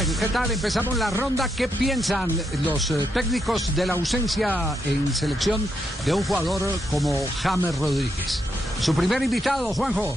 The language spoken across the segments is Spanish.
Bueno, ¿qué tal? Empezamos la ronda. ¿Qué piensan los eh, técnicos de la ausencia en selección de un jugador como James Rodríguez? Su primer invitado, Juanjo.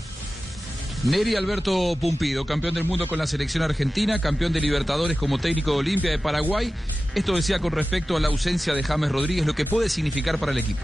Neri Alberto Pumpido, campeón del mundo con la selección argentina, campeón de Libertadores como técnico de Olimpia de Paraguay. Esto decía con respecto a la ausencia de James Rodríguez, lo que puede significar para el equipo.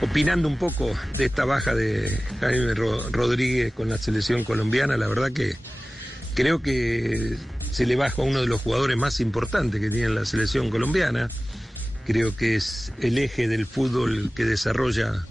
Opinando un poco de esta baja de Jaime Rodríguez con la selección colombiana, la verdad que creo que se le baja a uno de los jugadores más importantes que tiene la selección colombiana. Creo que es el eje del fútbol que desarrolla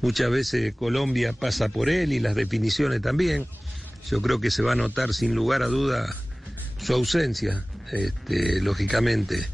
Muchas veces Colombia pasa por él y las definiciones también. Yo creo que se va a notar sin lugar a duda su ausencia, este, lógicamente.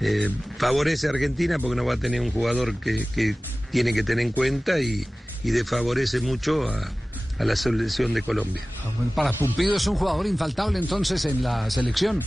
Eh, favorece a Argentina porque no va a tener un jugador que, tiene que tener en cuenta y, desfavorece mucho a, la selección de Colombia. Ah, para Pumpido es un jugador infaltable entonces en la selección,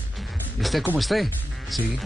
esté como esté, sí.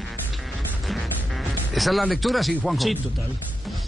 Esa es la lectura, sí, Juanjo. Sí, total.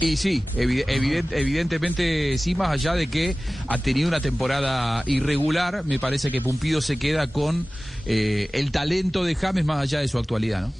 Y sí, evidentemente sí, más allá de que ha tenido una temporada irregular, me parece que Pumpido se queda con eh, el talento de James más allá de su actualidad, ¿no?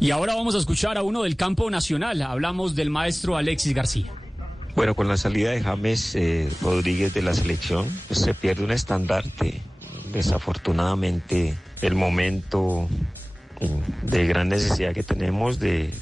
Y ahora vamos a escuchar a uno del campo nacional. Hablamos del maestro Alexis García. Bueno, con la salida de James eh, Rodríguez de la selección, pues, se pierde un estandarte. Desafortunadamente, el momento mm, de gran necesidad que tenemos de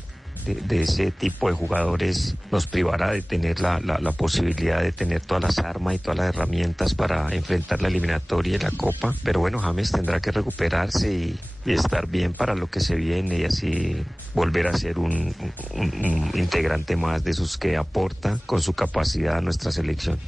de, ese tipo de jugadores nos privará de tener la, la, posibilidad de tener todas las armas y todas las herramientas para enfrentar la eliminatoria y la Copa. Pero bueno, James tendrá que recuperarse y, estar bien para lo que se viene y así volver a ser un, un, integrante más de esos que aporta con su capacidad a nuestra selección.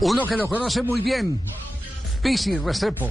Uno que lo conoce muy bien, Pisi Restrepo.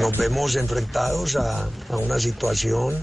Nos vemos enfrentados a, a una situación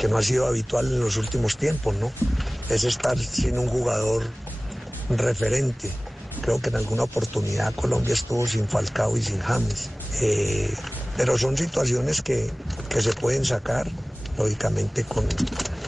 que no ha sido habitual en los últimos tiempos, ¿no? Es estar sin un jugador referente. Creo que en alguna oportunidad Colombia estuvo sin Falcao y sin James. Eh, pero son situaciones que, se pueden sacar, lógicamente, con,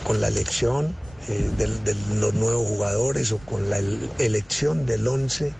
con la elección eh, de, los nuevos jugadores o con la elección del 11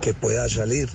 que pueda salir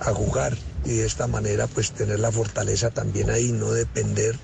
a jugar y de esta manera pues tener la fortaleza también ahí, no depender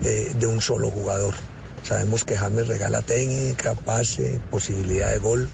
de un solo jugador. Sabemos que James regala técnica, pase, posibilidad de gol,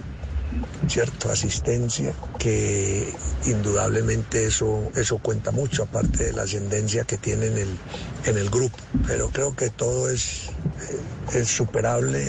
cierto, asistencia, que indudablemente eso, eso cuenta mucho, aparte de la ascendencia que tiene en el, en el grupo. Pero creo que todo es, eh, es superable,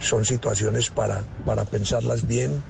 son situaciones para, para pensarlas bien,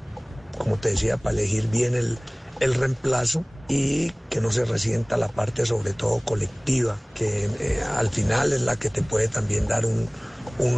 como te decía, para elegir bien el, el reemplazo y que no se resienta la parte sobre todo colectiva, que eh, al final es la que te puede también dar un,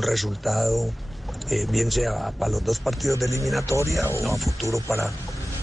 resultado, eh, bien sea para los dos partidos de eliminatoria o a futuro para,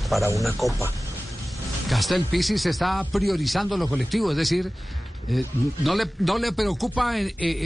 para una copa. Castel Pisis está priorizando lo colectivo, es decir, eh, no, le, no le preocupa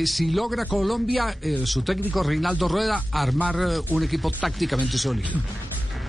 si logra Colombia, su técnico Reinaldo Rueda, armar un equipo tácticamente sólido.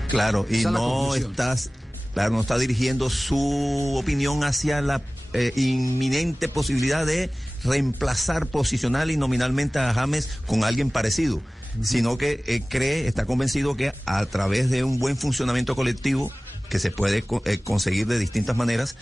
Claro, y no estás Claro, no está dirigiendo su opinión hacia la eh, inminente posibilidad de reemplazar posicional y nominalmente a James con alguien parecido, sino que eh, cree, está convencido que a través de un buen funcionamiento colectivo que se puede eh, conseguir de distintas maneras,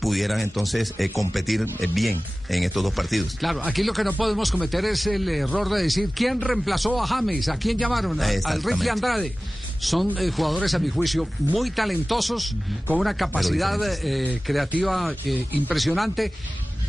pudieran entonces competir bien en estos dos partidos. Claro, aquí lo que no podemos cometer es el error de decir quién reemplazó a James, a quién llamaron, al Rifle Andrade son eh, jugadores, a mi juicio, muy talentosos, con una capacidad eh, creativa eh, impresionante.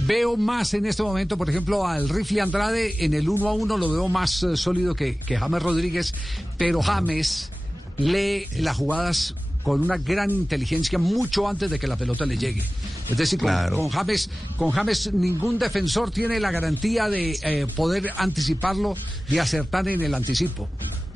Veo más en este momento, por ejemplo, al Rifle Andrade en el uno a uno, lo veo más sólido que, que James Rodríguez, pero James lee las jugadas con una gran inteligencia mucho antes de que la pelota le llegue. Es decir, con, James, con James ningún defensor tiene la garantía de poder anticiparlo, de acertar en el anticipo.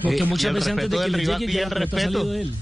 Porque muchas veces antes de que le llegue ya el respeto. de él.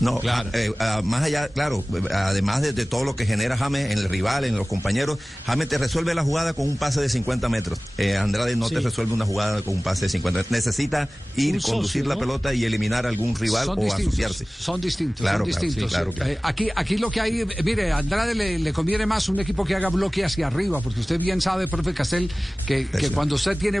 No, claro. Eh, ah, más allá, claro, además de, todo lo que genera James en el rival, en los compañeros, James te resuelve la jugada con un pase de 50 metros. Eh, Andrade no te resuelve una jugada con un pase de 50 metros. Necesita ir, conducir la pelota y eliminar a algún rival o asociarse. Son distintos, claro, son distintos. Eh, aquí, aquí lo que hay, mire, a Andrade le, conviene más un equipo que haga bloque hacia arriba, porque usted bien sabe, profe Castel, que, cuando usted tiene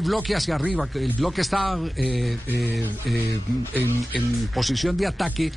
bloque hacia arriba, que el bloque está en, en posición de ataque,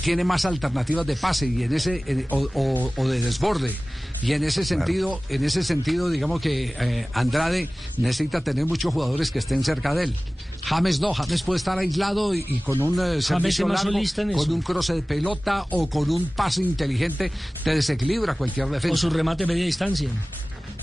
tiene más alternativas de pase y en ese o, de desborde Y en ese sentido, en ese sentido, digamos que eh, Andrade necesita tener muchos jugadores que estén cerca de él. James no, James puede estar aislado y, con un eh, servicio largo, con un croce de pelota o con un pase inteligente te desequilibra cualquier defensa. O su remate media distancia.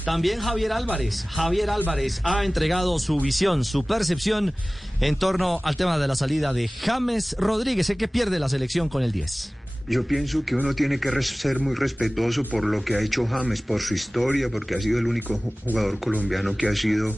También Javier Álvarez. Javier Álvarez ha entregado su visión, su percepción en torno al tema de la salida de James Rodríguez, el que pierde la selección con el 10. Yo pienso que uno tiene que ser muy respetuoso por lo que ha hecho James, por su historia, porque ha sido el único jugador colombiano que ha sido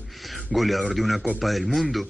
goleador de una Copa del Mundo.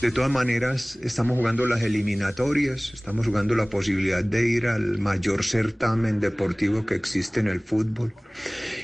De todas maneras, estamos jugando las eliminatorias, estamos jugando la posibilidad de ir al mayor certamen deportivo que existe en el fútbol.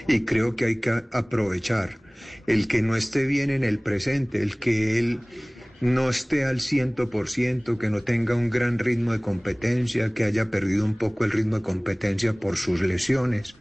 Y creo que hay que aprovechar el que no esté bien en el presente, el que él no esté al ciento por ciento, que no tenga un gran ritmo de competencia, que haya perdido un poco el ritmo de competencia por sus lesiones.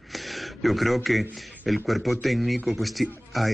Yo creo que el cuerpo técnico pues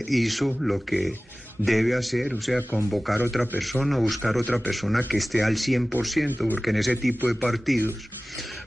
hizo lo que debe hacer, o sea, convocar otra persona, buscar otra persona que esté al 100%, porque en ese tipo de partidos,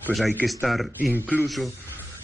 pues hay que estar incluso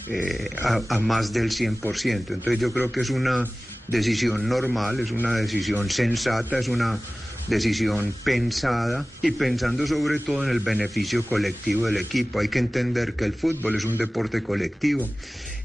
eh, a, más del 100%. Entonces yo creo que es una decisión normal, es una decisión sensata, es una decisión pensada y pensando sobre todo en el beneficio colectivo del equipo. Hay que entender que el fútbol es un deporte colectivo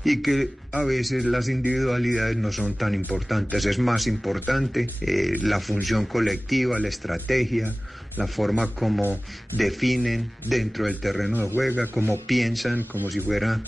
y que a veces las individualidades no son tan importantes. Es más importante eh, la función colectiva, la estrategia, la forma como definen dentro del terreno de juego, cómo piensan como si fuera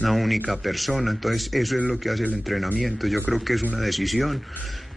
una única persona. Entonces eso es lo que hace el entrenamiento. Yo creo que es una decisión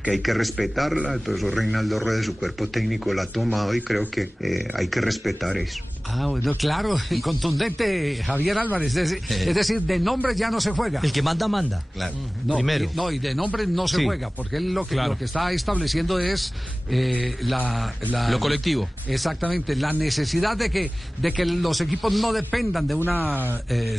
que hay que respetarla. El profesor Reinaldo Rueda, su cuerpo técnico, la ha tomado y creo que eh, hay que respetar eso. Ah, bueno, claro, contundente Javier Álvarez. Es, decir, de nombre ya no se juega. El que manda, manda. Claro. No, Primero. Y, no, y de nombre no se juega, porque él lo que, lo que está estableciendo es eh, la, Lo colectivo. Exactamente, la necesidad de que, de que los equipos no dependan de una eh,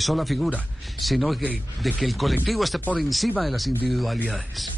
sola figura, sino que, de que el colectivo esté por encima de las individualidades.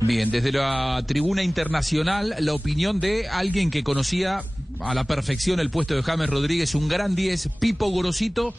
Bien, desde la tribuna internacional, la opinión de alguien que conocía a la perfección el puesto de James Rodríguez, un gran 10, Pipo Gorosito,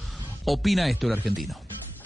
opina esto el argentino.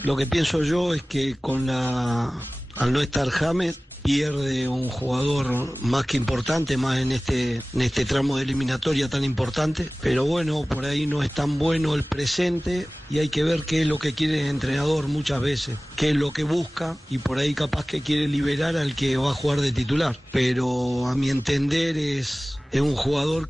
Lo que pienso yo es que con la al no estar James pierde un jugador más que importante, más en este, en este tramo de eliminatoria tan importante. Pero bueno, por ahí no es tan bueno el presente y hay que ver qué es lo que quiere el entrenador muchas veces, qué es lo que busca y por ahí capaz que quiere liberar al que va a jugar de titular. Pero a mi entender es es un jugador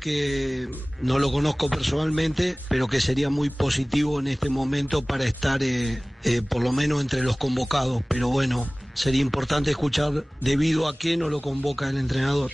que no lo conozco personalmente, pero que sería muy positivo en este momento para estar eh, eh, por lo menos entre los convocados. Pero bueno, sería importante escuchar debido a qué no lo convoca el entrenador.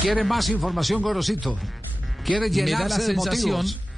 ¿Quiere más información, Gorosito? ¿Quiere llenar la sensación? Ah.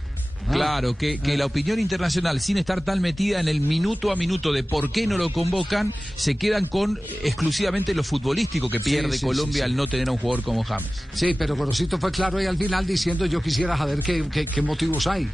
Claro, que, que, la opinión internacional, sin estar tan metida en el minuto a minuto de por qué no lo convocan, se quedan con exclusivamente lo futbolístico que pierde Colombia al no tener a un jugador como James. Sí, pero Gorosito fue claro ahí al final diciendo yo quisiera saber qué, qué, motivos hay.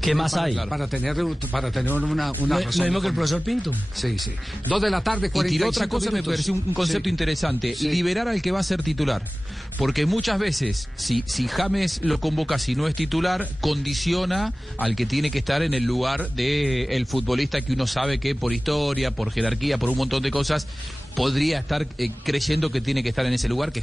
¿Qué más hay? Para tener, para tener una, una Lo mismo que el profesor Pinto. Sí, sí. Dos de la tarde, 45 Y tiró otra cosa, me pareció un, concepto interesante. Liberar al que va a ser titular. Porque muchas veces, si, si James lo convoca si no es titular, condiciona al que tiene que estar en el lugar del el futbolista que uno sabe que por historia, por jerarquía, por un montón de cosas, podría estar eh, creyendo que tiene que estar en ese lugar que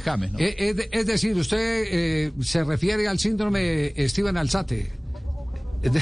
James. ¿no? Eh, es, decir, usted eh, se refiere al síndrome Steven Alzate.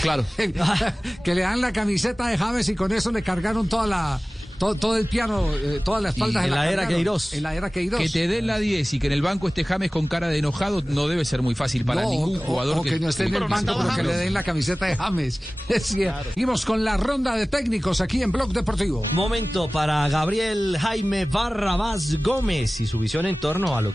Claro. que le dan la camiseta de James y con eso le cargaron toda la todo, el piano, eh, todas las en la, era Queiroz. En la era Queiroz. Que te den la 10 y que en el banco esté James con cara de enojado no debe ser muy fácil para ningún jugador. O, que, no esté en el banco, pero que le den la camiseta de James. Seguimos con la ronda de técnicos aquí en Blog Deportivo. Momento para Gabriel Jaime Barrabás Gómez y su visión en torno a lo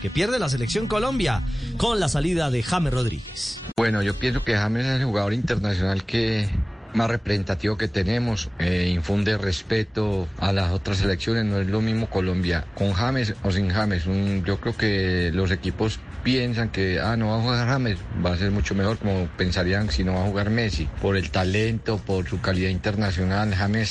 que pierde la selección Colombia con la salida de James Rodríguez. Bueno, yo pienso que James es el jugador internacional que más representativo que tenemos, eh, infunde respeto a las otras selecciones, no es lo mismo Colombia con James o sin James. yo creo que los equipos piensan que, ah, no va a jugar James, va a ser mucho mejor como pensarían si no va a jugar Messi, por el talento, por su calidad internacional. James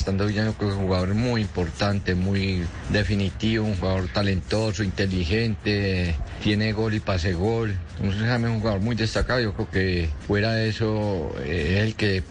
estando bien, creo que es un jugador muy importante, muy definitivo, un jugador talentoso, inteligente, tiene gol y pase gol. Entonces James es un jugador muy destacado, yo creo que fuera de eso eh, es el que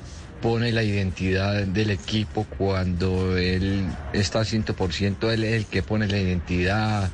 pone la identidad del equipo cuando él está al 100%, él es el que pone la identidad,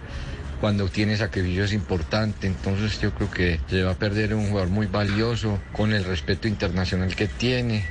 cuando tiene sacrificios importantes. Entonces yo creo que se va a perder un jugador muy valioso con el respeto internacional que tiene.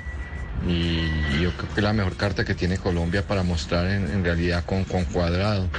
Y yo creo que es la mejor carta que tiene Colombia para mostrar en, realidad con cuadrado.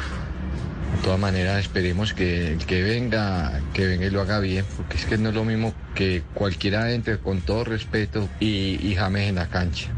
De todas maneras, esperemos que el que venga, que venga y lo haga bien, porque es que no es lo mismo que cualquiera entre con todo respeto y, y James en la cancha.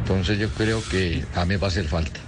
Entonces yo creo que James va a hacer falta.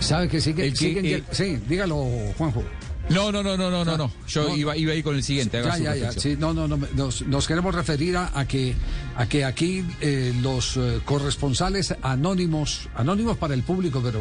¿Sabe que sigue? Eh, sí, dígalo, Juanjo. No, no, no, no, no, no, no. Yo iba, iba a ir con el siguiente. Ya, ya, ya. Sí, no, no, no. Nos, queremos referir a, que, a que aquí eh, los corresponsales anónimos, anónimos para el público, pero,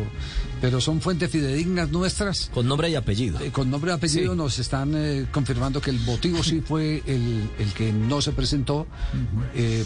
pero son fuentes fidedignas nuestras. Con nombre y apellido. con nombre y apellido nos están confirmando que el motivo sí fue el, el que no se presentó,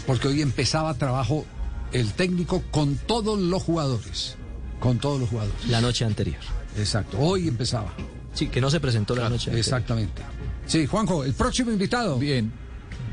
porque hoy empezaba trabajo el técnico con todos los jugadores. Con todos los jugadores. La noche anterior. Exacto. Hoy empezaba. Sí, que no se presentó la noche anterior. Exactamente. Sí, Juanjo, el próximo invitado. Bien.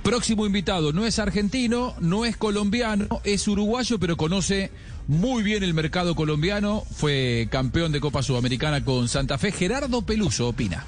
Próximo invitado no es argentino, no es colombiano, es uruguayo, pero conoce muy bien el mercado colombiano. Fue campeón de Copa Sudamericana con Santa Fe. Gerardo Peluso opina.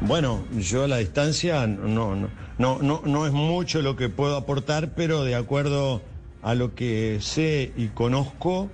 Bueno, yo a la distancia no, no, no, no, no es mucho lo que puedo aportar, pero de acuerdo a lo que sé y conozco,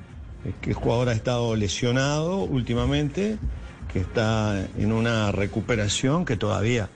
que el jugador ha estado lesionado últimamente, que está en una recuperación que todavía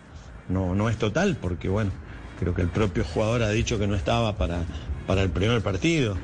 no, no es total, porque bueno, creo que el propio jugador ha dicho que no estaba para, para el primer partido.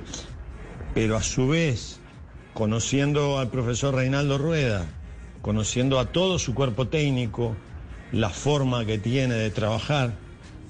Pero a su vez, conociendo al profesor Reinaldo Rueda, conociendo a todo su cuerpo técnico, la forma que tiene de trabajar,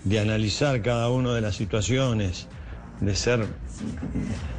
de analizar cada una de las situaciones, de ser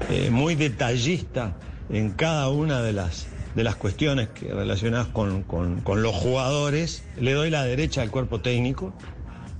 eh, muy detallista en cada una de las, de las cuestiones que, relacionadas con, los jugadores, le doy la derecha al cuerpo técnico.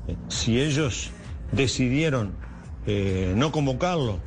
Eh, si ellos decidieron eh, no convocarlo,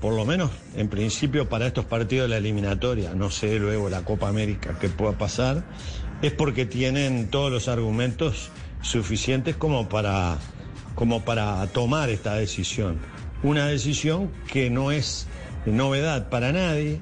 por lo menos en principio para estos partidos de la eliminatoria, no sé luego la Copa América qué pueda pasar, es porque tienen todos los argumentos suficientes como para, como para tomar esta decisión. Una decisión que no es novedad para nadie,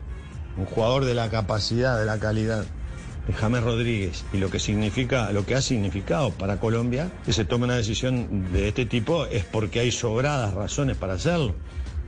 un jugador de la capacidad, de la calidad de James Rodríguez. Y lo que significa, lo que ha significado para Colombia, que se tome una decisión de este tipo es porque hay sobradas razones para hacerlo,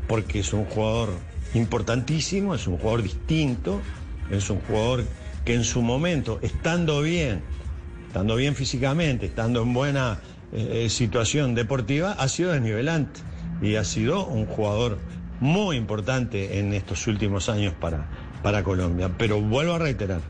porque es un jugador importantísimo, es un jugador distinto, es un jugador que en su momento, estando bien, estando bien físicamente, estando en buena eh, situación deportiva, ha sido desnivelante. Y ha sido un jugador muy importante en estos últimos años para, para Colombia. Pero vuelvo a reiterar,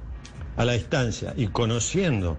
a la distancia y conociendo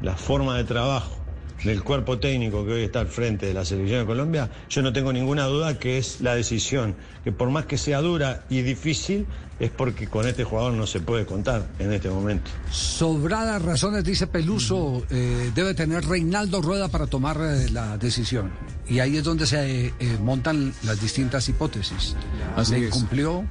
la forma de trabajo del cuerpo técnico que hoy está al frente de la selección de Colombia, yo no tengo ninguna duda que es la decisión, que por más que sea dura y difícil, es porque con este jugador no se puede contar en este momento. Sobradas razones, dice Peluso, eh, debe tener Reinaldo Rueda para tomar eh, la decisión. Y ahí es donde se eh, montan las distintas hipótesis. Así cumplió,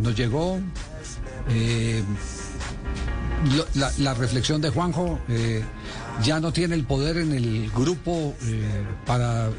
no llegó, eh, la, reflexión de Juanjo eh, ya no tiene el poder en el grupo eh, para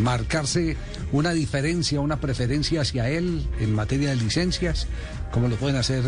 marcarse una diferencia, una preferencia hacia él en materia de licencias, como lo pueden hacer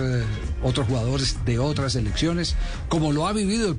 otros jugadores de otras selecciones, como lo ha vivido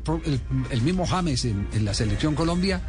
el, mismo James en, la selección Colombia.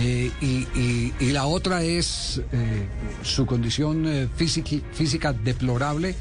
y, la otra es su condición física deplorable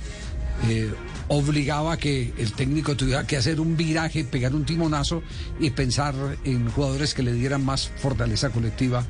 obligaba a que el técnico tuviera que hacer un viraje, pegar un timonazo y pensar en jugadores que le dieran más fortaleza colectiva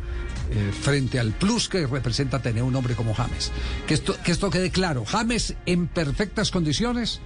eh, frente al plus que representa tener un hombre como James. Que esto, que esto quede claro, James en perfectas condiciones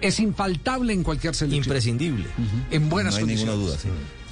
es infaltable en cualquier selección. Imprescindible. En buenas no hay Ninguna duda,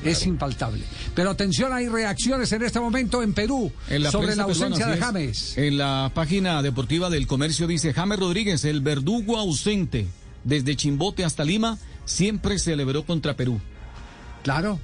Es infaltable. Pero atención, hay reacciones en este momento en Perú sobre la ausencia de James. En la página deportiva del comercio dice James Rodríguez, el verdugo ausente, desde Chimbote hasta Lima, siempre celebró contra Perú. Claro.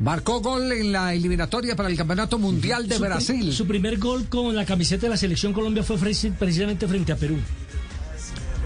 Marcó gol en la eliminatoria para el Campeonato Mundial de Brasil. Su primer gol con la camiseta de la Selección Colombia fue precisamente frente a Perú.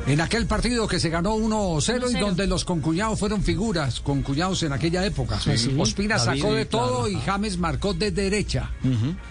En aquel partido que se ganó 1-0 y donde los concuñados fueron figuras, concuñados en aquella época. Ospina sacó de todo y James marcó de derecha.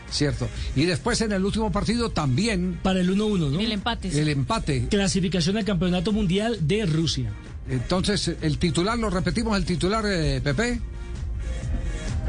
¿Cierto? Y después en el último partido también. Para el 1-1, ¿no? El empate. El empate. Clasificación al Campeonato Mundial de Rusia. Entonces, el titular, lo repetimos, el titular, eh, Pepe.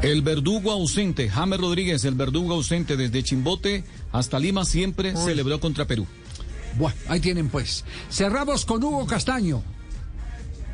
El verdugo ausente, James Rodríguez, el verdugo ausente desde Chimbote hasta Lima siempre celebró contra Perú. Bueno, ahí tienen pues. Cerramos con Hugo Castaño,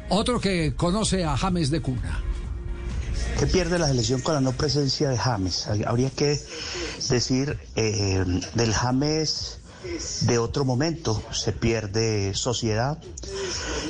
otro que conoce a James de cuna. ¿Qué pierde la selección con la no presencia de James? Habría que decir eh, del James de otro momento. Se pierde sociedad,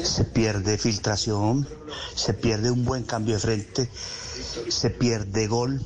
se pierde filtración, se pierde un buen cambio de frente, se pierde gol,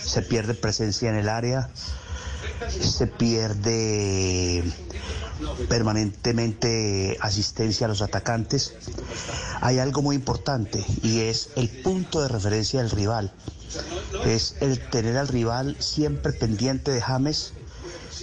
se pierde presencia en el área, se pierde permanentemente asistencia a los atacantes. Hay algo muy importante y es el punto de referencia del rival. Es el tener al rival siempre pendiente de James,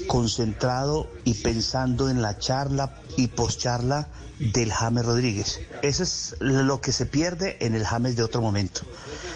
concentrado y pensando en la charla y poscharla del James Rodríguez. Eso es lo que se pierde en el James de otro momento.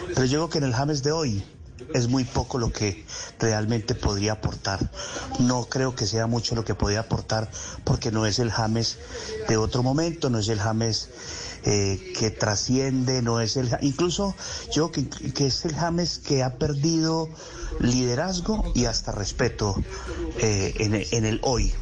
Pero yo creo que en el James de hoy es muy poco lo que realmente podría aportar. No creo que sea mucho lo que podría aportar porque no es el James de otro momento, no es el James eh, que trasciende, no es el... Incluso yo que, que es el James que ha perdido liderazgo y hasta respeto eh, en, en, el hoy.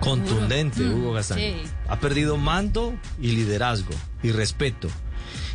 Contundente, Hugo Gastaño. Ha perdido mando y liderazgo y respeto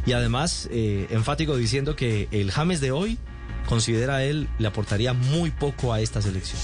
y además eh, enfático diciendo que el James de hoy considera él le aportaría muy poco a esta selección.